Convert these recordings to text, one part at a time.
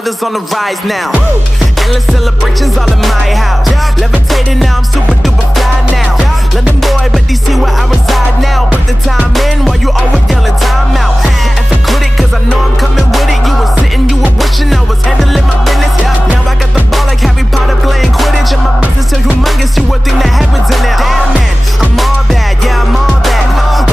Brothers on the rise now. Endless celebrations all in my house. Levitating now, I'm super duper fly now. London boy, but DC where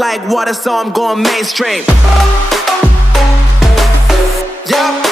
Like water, so I'm going mainstream. Yup.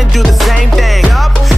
Wanna do the same thing.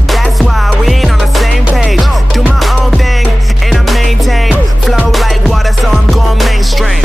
That's why we ain't on the same page. Do my own thing, and I maintain. Flow like water, so I'm going mainstream.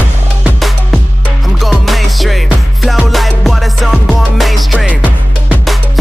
I'm going mainstream. Flow like water, so I'm going mainstream.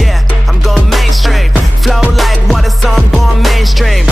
Yeah, I'm going mainstream. Flow like water, so I'm going mainstream.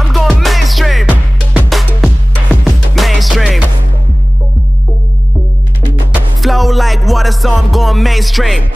I'm going mainstream. Mainstream. Flow like water, so I'm going mainstream.